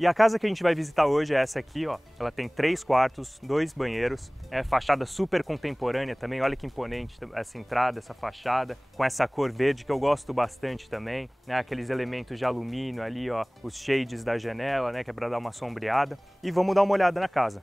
E a casa que a gente vai visitar hoje é essa aqui, ó. Ela tem três quartos, dois banheiros, é fachada super contemporânea também. Olha que imponente essa entrada, essa fachada, com essa cor verde que eu gosto bastante também, né? Aqueles elementos de alumínio ali, ó, os shades da janela, né? Que é para dar uma sombreada. E vamos dar uma olhada na casa.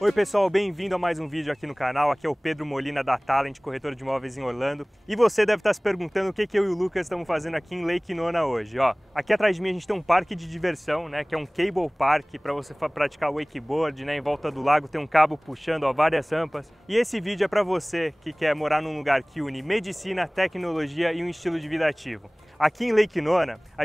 Oi pessoal, bem-vindo a mais um vídeo aqui no canal. Aqui é o Pedro Molina da Talent, corretor de imóveis em Orlando. E você deve estar se perguntando o que, que eu e o Lucas estamos fazendo aqui em Lake Nona hoje. Ó, aqui atrás de mim a gente tem um parque de diversão, né, que é um cable park para você praticar wakeboard, né, em volta do lago tem um cabo puxando ó, várias rampas. E esse vídeo é para você que quer morar num lugar que une medicina, tecnologia e um estilo de vida ativo. Aqui em Lake Nona, a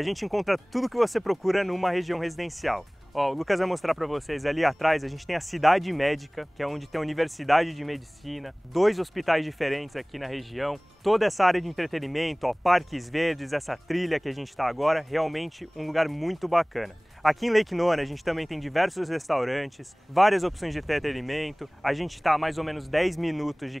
gente encontra tudo que você procura numa região residencial. Ó, o Lucas vai mostrar para vocês ali atrás, a gente tem a Cidade Médica, que é onde tem a Universidade de Medicina, dois hospitais diferentes aqui na região, toda essa área de entretenimento, ó, parques verdes, essa trilha que a gente está agora, realmente um lugar muito bacana. Aqui em Lake Nona a gente também tem diversos restaurantes, várias opções de entretenimento. A gente está a mais ou menos 10 minutos de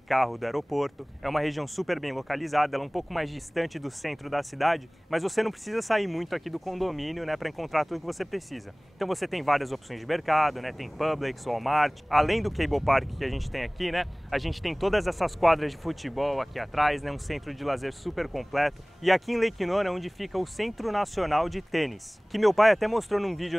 carro do aeroporto. É uma região super bem localizada, ela é um pouco mais distante do centro da cidade, mas você não precisa sair muito aqui do condomínio né, para encontrar tudo que você precisa. Então você tem várias opções de mercado, né, tem Publix, Walmart. Além do Cable Park que a gente tem aqui, né, a gente tem todas essas quadras de futebol aqui atrás, né, um centro de lazer super completo. E aqui em Lake Nona é onde fica o Centro Nacional de Tênis, que meu pai até mostrou num vídeo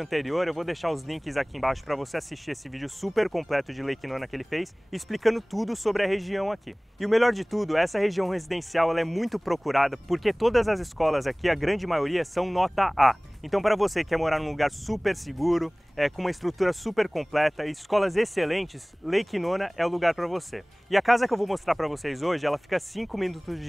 anterior, eu vou deixar os links aqui embaixo para você assistir esse vídeo super completo de Lake Nona que ele fez, explicando tudo sobre a região aqui. E o melhor de tudo, essa região residencial ela é muito procurada porque todas as escolas aqui, a grande maioria, são nota A. Então, para você que quer morar num lugar super seguro, é, com uma estrutura super completa, escolas excelentes, Lake Nona é o lugar para você. E a casa que eu vou mostrar para vocês hoje, ela fica a 5 minutos de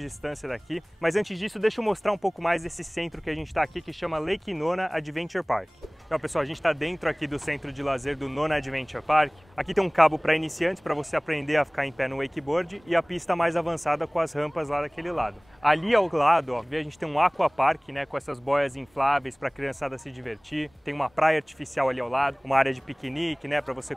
distância daqui, mas antes disso, deixa eu mostrar um pouco mais desse centro que a gente está aqui, que chama Lake Nona Adventure Park. Então, pessoal, a gente está dentro aqui do centro de lazer do Nona Adventure Park. Aqui tem um cabo para iniciantes, para você aprender a ficar em pé no wakeboard, e a pista mais avançada com as rampas lá daquele lado. Ali ao lado, ó, a gente tem um aquapark, né, com essas boias infláveis para a criançada se divertir. Tem uma praia artificial ali ao lado, uma área de piquenique, né, para você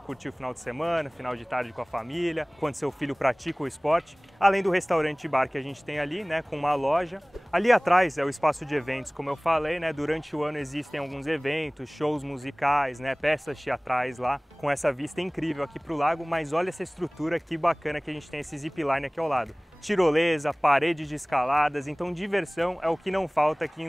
curtir o final de semana, final de tarde com a família, quando seu filho pratica o esporte. Além do restaurante e bar que a gente tem ali, né, com uma loja. Ali atrás é o espaço de eventos, como eu falei, né, durante o ano existem alguns eventos, shows musicais, né, peças teatrais lá, com essa vista incrível aqui para o lago, mas olha essa estrutura que bacana que a gente tem esse zipline aqui ao lado tirolesa, parede de escaladas, então diversão é o que não falta aqui em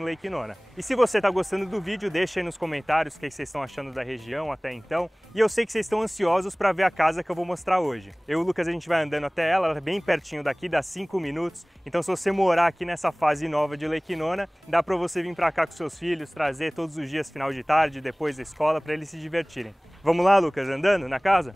Lake Nona. E se você está gostando do vídeo, deixa aí nos comentários o que vocês estão achando da região até então. E eu sei que vocês estão ansiosos para ver a casa que eu vou mostrar hoje. Eu e o Lucas a gente vai andando até ela, ela é bem pertinho daqui, dá 5 minutos. Então se você morar aqui nessa fase nova de Lake Nona, dá para você vir para cá com seus filhos, trazer todos os dias final de tarde, depois da escola, para eles se divertirem. Vamos lá, Lucas, andando na casa?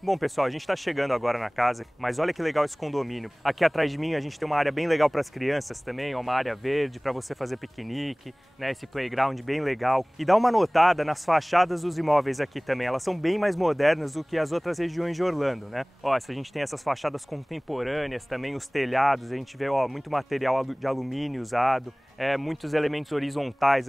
Bom, pessoal, a gente está chegando agora na casa, mas olha que legal esse condomínio. Aqui atrás de mim a gente tem uma área bem legal para as crianças também, uma área verde para você fazer piquenique, né, esse playground bem legal. E dá uma notada nas fachadas dos imóveis aqui também, elas são bem mais modernas do que as outras regiões de Orlando, né? Ó, a gente tem essas fachadas contemporâneas também, os telhados, a gente vê ó, muito material de alumínio usado, é, muitos elementos horizontais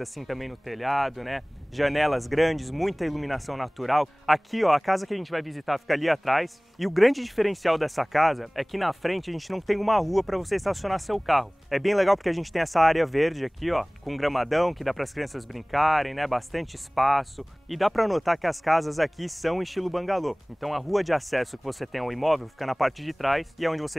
assim também no telhado, né? janelas grandes, muita iluminação natural. Aqui, ó, a casa que a gente vai visitar fica ali atrás. E o grande diferencial dessa casa é que na frente a gente não tem uma rua para você estacionar seu carro. É bem legal porque a gente tem essa área verde aqui, ó, com gramadão que dá para as crianças brincarem, né? Bastante espaço. E dá para notar que as casas aqui são estilo bangalô. Então a rua de acesso que você tem ao imóvel fica na parte de trás e é onde você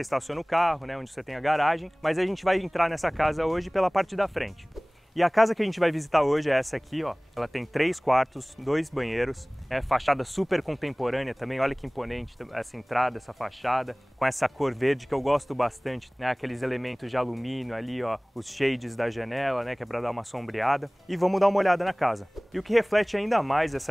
estaciona o carro, né? Onde você tem a garagem. Mas a gente vai entrar nessa casa hoje pela parte da frente. E a casa que a gente vai visitar hoje é essa aqui, ó. Ela tem três quartos, dois banheiros, é fachada super contemporânea também. Olha que imponente essa entrada, essa fachada, com essa cor verde que eu gosto bastante, né? Aqueles elementos de alumínio ali, ó, os shades da janela, né? Que é para dar uma sombreada. E vamos dar uma olhada na casa. E o que reflete ainda mais essa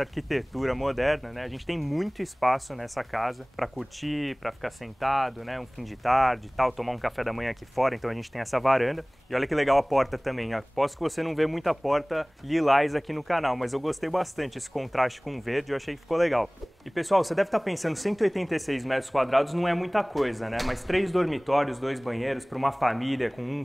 arquitetura moderna, né? A gente tem muito espaço nessa casa para curtir, para ficar sentado, né? Um fim de tarde, tal, tomar um café da manhã aqui fora. Então a gente tem essa varanda. E olha que legal a porta também. Aposto que você não vê muita porta lilás aqui no canal, mas eu gostei bastante esse contraste com o verde, eu achei que ficou legal. E pessoal, você deve estar pensando, 186 metros quadrados não é muita coisa, né? Mas três dormitórios, dois banheiros para uma família com um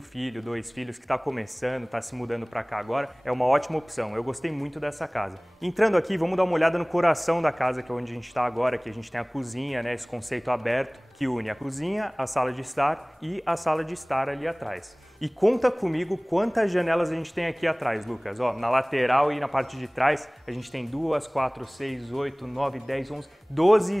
filho, dois filhos que está começando, está se mudando para cá agora, é uma ótima opção. Eu gostei muito dessa casa. Entrando aqui, vamos dar uma olhada no coração da casa, que é onde a gente está agora, que a gente tem a cozinha, né? Esse conceito aberto que une a cozinha, a sala de estar e a sala de estar ali atrás. E conta comigo quantas janelas a gente tem aqui atrás, Lucas. Ó, na lateral e na parte de trás, a gente tem duas, quatro, seis, oito, nove, dez, onze, doze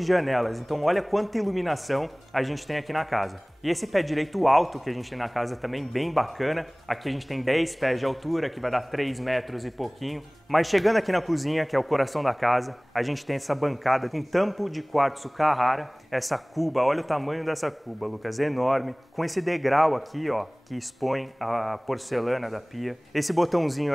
janelas. Então olha quanta iluminação a gente tem aqui na casa. E esse pé direito alto que a gente tem na casa também bem bacana. Aqui a gente tem 10 pés de altura, que vai dar 3 metros e pouquinho. Mas chegando aqui na cozinha, que é o coração da casa, a gente tem essa bancada com tampo de quartzo Carrara, essa cuba, olha o tamanho dessa cuba, Lucas, enorme, com esse degrau aqui, ó, que expõe a porcelana da pia. Esse botãozinho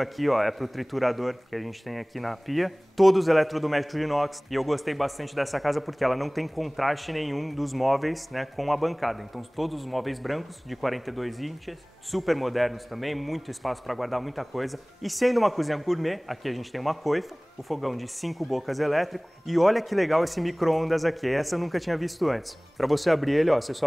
aqui, ó, é para o triturador que a gente tem aqui na pia. Todos eletrodomésticos de inox e eu gostei bastante dessa casa porque ela não tem contraste nenhum dos móveis, né, com a bancada. Então todos os móveis brancos de 42 inches, super modernos também, muito espaço para guardar muita coisa. E sendo uma cozinha gourmet, aqui a gente tem uma coifa, o fogão de cinco bocas elétrico e olha que legal esse micro-ondas aqui. Essa eu nunca tinha visto antes. Para você abrir ele, ó, você só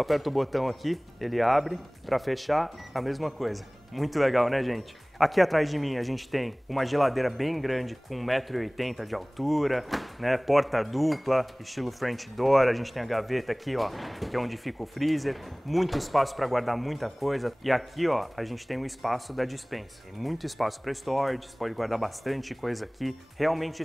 aperta o botão aqui, ele abre. Para fechar, a mesma coisa. Muito legal, né, gente? Aqui atrás de mim a gente tem uma geladeira bem grande com 1,80m de altura, né? porta dupla, estilo French door, a gente tem a gaveta aqui, ó, que é onde fica o freezer, muito espaço para guardar muita coisa. E aqui, ó, a gente tem o espaço da dispensa. Tem muito espaço para storage, pode guardar bastante coisa aqui. Realmente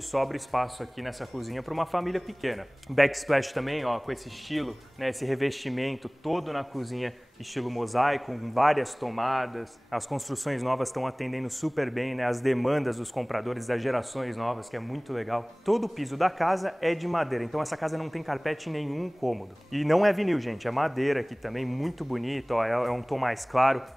sobra espaço aqui nessa cozinha para uma família pequena. Backsplash também, ó, com esse estilo, né, esse revestimento todo na cozinha estilo mosaico, com várias tomadas. As construções novas estão atendendo super bem né, as demandas dos compradores das gerações novas, que é muito legal. Todo o piso da casa é de madeira, então essa casa não tem carpete em nenhum cômodo. E não é vinil, gente, é madeira aqui também, muito bonito, ó, é, é um tom mais claro,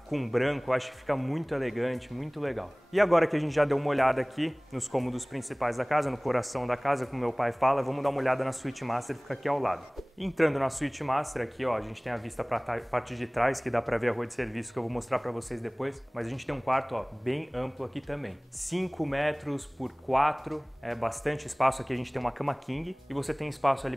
com branco, acho que fica muito elegante, muito legal. E agora que a gente já deu uma olhada aqui nos cômodos principais da casa, no coração da casa, como meu pai fala, vamos dar uma olhada na suíte master que fica aqui ao lado. Entrando na suíte master aqui, ó, a gente tem a vista para a parte de trás, que dá para ver a rua de serviço que eu vou mostrar para vocês depois, mas a gente tem um quarto, ó, bem amplo aqui também. 5 metros por 4, é bastante espaço aqui, a gente tem uma cama king e você tem espaço ali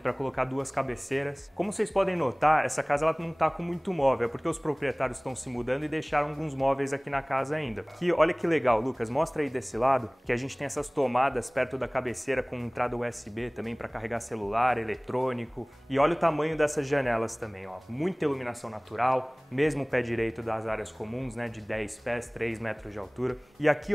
para colocar duas cabeceiras. Como vocês podem notar, essa casa ela não está com muito móvel, é porque os proprietários estão se mudando e deixaram alguns móveis aqui na casa ainda. Aqui, olha que legal, Lucas, mostra aí desse lado que a gente tem essas tomadas perto da cabeceira com entrada USB também para carregar celular, eletrônico. E olha o tamanho dessas janelas também, ó. Muita iluminação natural, mesmo o pé direito das áreas comuns, né, de 10 pés, 3 metros de altura. E aqui,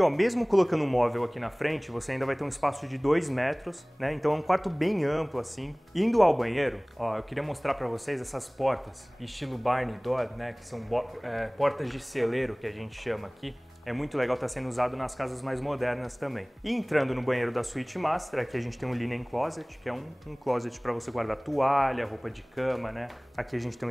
ó, mesmo colocando um móvel aqui na frente, você ainda vai ter um espaço de 2 metros, né? Então é um quarto bem amplo assim. Indo ao banheiro, ó, eu queria mostrar para vocês essas portas, estilo Barney Door, né, que são é, portas de celeiro que a gente chama aqui é muito legal estar tá sendo usado nas casas mais modernas também. E entrando no banheiro da Suite Master, aqui a gente tem um linen closet, que é um, um closet para você guardar toalha, roupa de cama, né? Aqui a gente tem um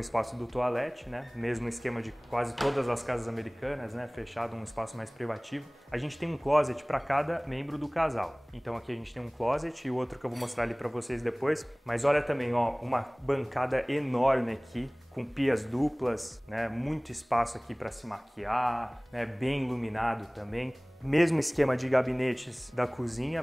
espaço do toalete, né? Mesmo esquema de quase todas as casas americanas, né? Fechado, um espaço mais privativo. A gente tem um closet para cada membro do casal. Então aqui a gente tem um closet e outro que eu vou mostrar ali para vocês depois. Mas olha também, ó, uma bancada enorme aqui com pias duplas, né? muito espaço aqui para se maquiar, né? bem iluminado também. Mesmo esquema de gabinetes da cozinha,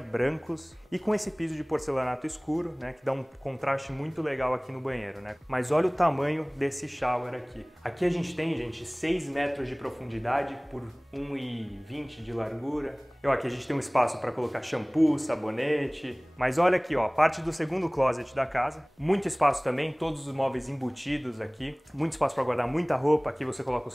brancos, e com esse piso de porcelanato escuro, né, que dá um contraste muito legal aqui no banheiro, né? Mas olha o tamanho desse shower aqui. Aqui a gente tem, gente, 6 metros de profundidade por 1,20 de largura, Ó, aqui a gente tem um espaço para colocar shampoo, sabonete, mas olha aqui, ó, parte do segundo closet da casa. Muito espaço também, todos os móveis embutidos aqui. Muito espaço para guardar muita roupa. Aqui você coloca os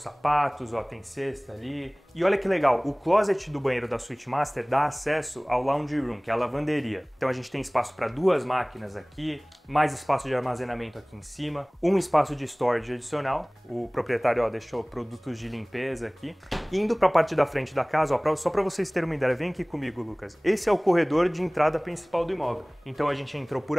sapatos, ó, tem cesta ali. E olha que legal, o closet do banheiro da Suite Master dá acesso ao lounge room, que é a lavanderia. Então a gente tem espaço para duas máquinas aqui, mais espaço de armazenamento aqui em cima, um espaço de storage adicional. O proprietário ó, deixou produtos de limpeza aqui. Indo para a parte da frente da casa, ó, pra, só para vocês terem uma ideia, vem aqui comigo, Lucas. Esse é o corredor de entrada principal do imóvel. Então a gente entrou por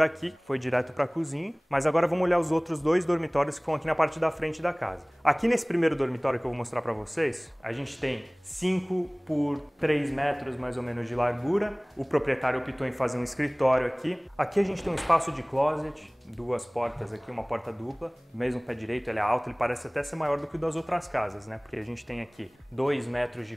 aqui, foi direto para a cozinha, mas agora vamos olhar os outros dois dormitórios que estão aqui na parte da frente da casa. Aqui nesse primeiro dormitório que eu vou mostrar para vocês, a gente tem 5 por 3 metros mais ou menos de largura. O proprietário optou em fazer um escritório aqui. Aqui a gente tem um espaço de closet, duas portas aqui, uma porta dupla. Mesmo pé direito, ele é alto, ele parece até ser maior do que o das outras casas, né? Porque a gente tem aqui 2 metros de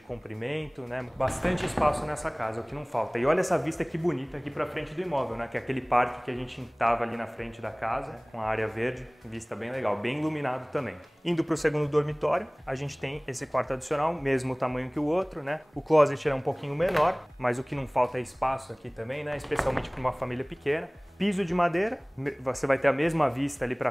comprimento, né? Bastante espaço nessa casa, é o que não falta. E olha essa vista que bonita aqui para frente do imóvel, né? Que é aquele parque que a gente estava ali na frente da casa, com a área verde, vista bem legal, bem iluminado também. Indo para o segundo dormitório, a gente tem esse quarto adicional, mesmo tamanho que o outro, né? O closet é um pouquinho menor, mas o que não falta é espaço aqui também, né? Especialmente para uma família pequena. Piso de madeira, você vai ter a mesma vista ali para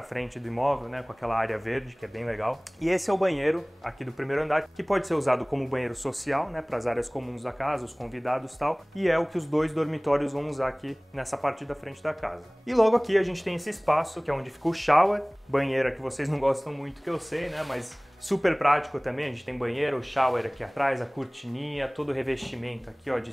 frente do imóvel, né, com aquela área verde, que é bem legal. E esse é o banheiro aqui do primeiro andar, que pode ser usado como banheiro social, né, para as áreas comuns da casa, os convidados tal, e é o que os dois dormitórios vão usar aqui nessa parte da frente da casa. E logo aqui a gente tem esse espaço, que é onde fica o shower, banheira que vocês não gostam muito, que eu sei, né, mas Super prático também, a gente tem banheiro, shower aqui atrás, a cortininha, todo o revestimento aqui ó, de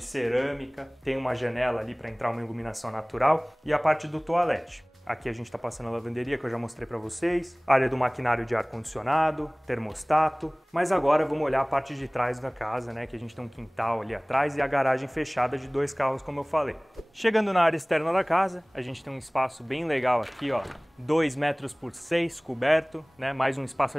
cerâmica, tem uma janela ali para entrar uma iluminação natural. E a parte do toalete. Aqui a gente está passando a lavanderia que eu já mostrei para vocês, área do maquinário de ar-condicionado, termostato, mas agora vamos olhar a parte de trás da casa, né, que a gente tem um quintal ali atrás e a garagem fechada de dois carros, como eu falei. Chegando na área externa da casa, a gente tem um espaço bem legal aqui, ó, 2 metros por 6 coberto, né, mais um espaço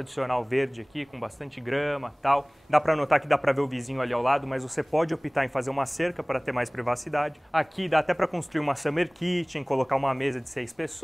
adicional verde aqui com bastante grama, tal. Dá para notar que dá para ver o vizinho ali ao lado, mas você pode optar em fazer uma cerca para ter mais privacidade. Aqui dá até para construir uma summer kitchen, colocar uma mesa de seis pessoas.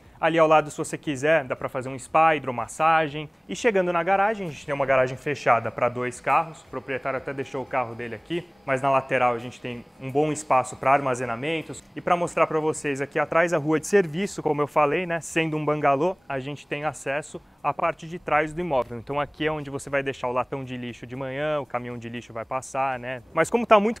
Ali ao lado, se você quiser, dá para fazer um spa, hidromassagem. E chegando na garagem, a gente tem uma garagem fechada para dois carros. O proprietário até deixou o carro dele aqui, mas na lateral a gente tem um bom espaço para armazenamentos. E para mostrar para vocês aqui atrás a rua de serviço, como eu falei, né, sendo um bangalô, a gente tem acesso a parte de trás do imóvel. Então aqui é onde você vai deixar o latão de lixo de manhã, o caminhão de lixo vai passar, né? Mas como está muito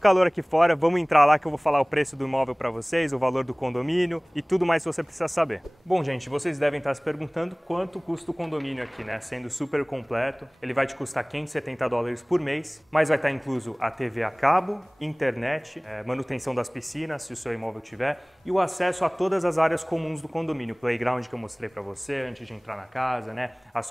calor aqui fora, vamos entrar lá que eu vou falar o preço do imóvel para vocês, o valor do condomínio e tudo mais que você precisa saber. Bom, gente, vocês devem estar se perguntando quanto custa o condomínio aqui, né? Sendo super completo, ele vai te custar 570 dólares por mês, mas vai estar incluso a TV a cabo, internet, é, manutenção das piscinas, se o seu imóvel tiver, e o acesso a todas as áreas comuns do condomínio, playground que eu mostrei para você antes de entrar na casa, né? As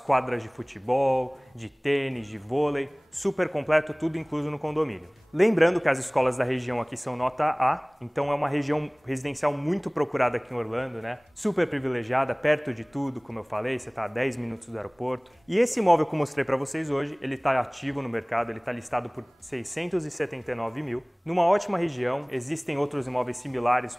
quadras de futebol, de tênis, de vôlei, super completo, tudo incluso no condomínio. Lembrando que as escolas da região aqui são nota A, então é uma região residencial muito procurada aqui em Orlando, né? Super privilegiada, perto de tudo, como eu falei, você está a 10 minutos do aeroporto. E esse imóvel que eu mostrei para vocês hoje, ele está ativo no mercado, ele está listado por 679 mil. Numa ótima região, existem outros imóveis similares, se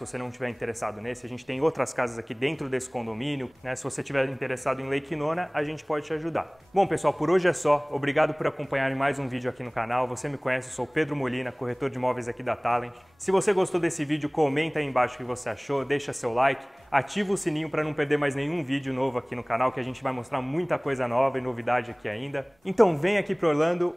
você não estiver interessado nesse, a gente tem outras casas aqui dentro desse condomínio, né? Se você estiver interessado em Lake Nona, a gente pode te ajudar. Bom, pessoal, por hoje é só. Obrigado por acompanharem mais um vídeo aqui no canal. Você me conhece, eu sou Pedro Molina, corretor de imóveis aqui da Talent. Se você gostou desse vídeo, comenta aí embaixo o que você achou, deixa seu like, ativa o sininho para não perder mais nenhum vídeo novo aqui no canal, que a gente vai mostrar muita coisa nova e novidade aqui ainda. Então vem aqui para Orlando,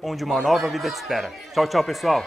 onde uma nova vida te espera. Tchau, tchau, pessoal!